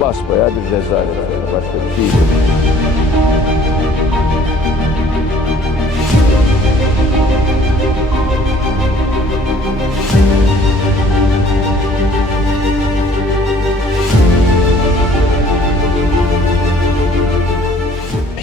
basbayağı bir rezalet. Başka bir şey değil.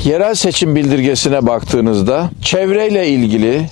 Yerel seçim bildirgesine baktığınızda çevreyle ilgili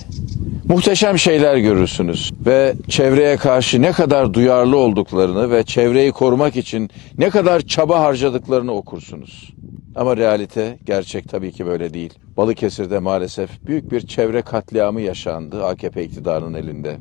muhteşem şeyler görürsünüz ve çevreye karşı ne kadar duyarlı olduklarını ve çevreyi korumak için ne kadar çaba harcadıklarını okursunuz. Ama realite, gerçek tabii ki böyle değil. Balıkesir'de maalesef büyük bir çevre katliamı yaşandı AKP iktidarının elinde.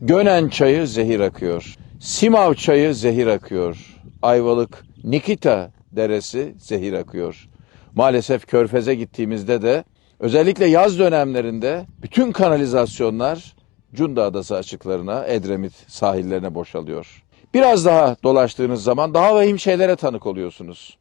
Gönen çayı zehir akıyor. Simav çayı zehir akıyor. Ayvalık Nikita deresi zehir akıyor. Maalesef Körfez'e gittiğimizde de özellikle yaz dönemlerinde bütün kanalizasyonlar Cunda Adası açıklarına, Edremit sahillerine boşalıyor. Biraz daha dolaştığınız zaman daha vahim şeylere tanık oluyorsunuz.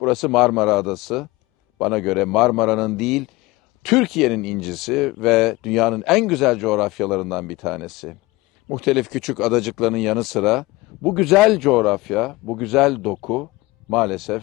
Burası Marmara Adası. Bana göre Marmara'nın değil, Türkiye'nin incisi ve dünyanın en güzel coğrafyalarından bir tanesi. Muhtelif küçük adacıkların yanı sıra bu güzel coğrafya, bu güzel doku maalesef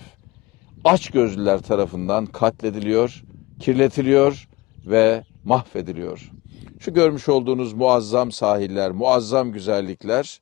açgözlüler tarafından katlediliyor, kirletiliyor ve mahvediliyor. Şu görmüş olduğunuz muazzam sahiller, muazzam güzellikler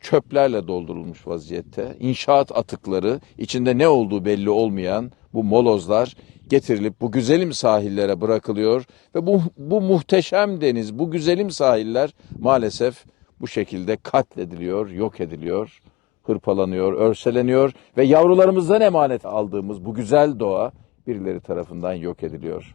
çöplerle doldurulmuş vaziyette. İnşaat atıkları, içinde ne olduğu belli olmayan bu molozlar getirilip bu güzelim sahillere bırakılıyor ve bu, bu muhteşem deniz, bu güzelim sahiller maalesef bu şekilde katlediliyor, yok ediliyor, hırpalanıyor, örseleniyor ve yavrularımızdan emanet aldığımız bu güzel doğa birileri tarafından yok ediliyor.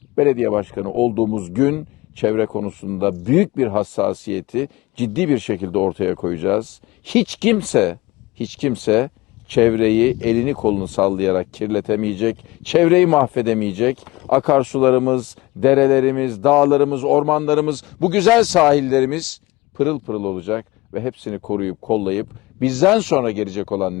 Belediye başkanı olduğumuz gün çevre konusunda büyük bir hassasiyeti ciddi bir şekilde ortaya koyacağız. Hiç kimse, hiç kimse çevreyi elini kolunu sallayarak kirletemeyecek, çevreyi mahvedemeyecek. Akarsularımız, derelerimiz, dağlarımız, ormanlarımız, bu güzel sahillerimiz pırıl pırıl olacak ve hepsini koruyup kollayıp bizden sonra gelecek olan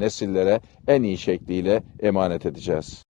nesillere en iyi şekliyle emanet edeceğiz.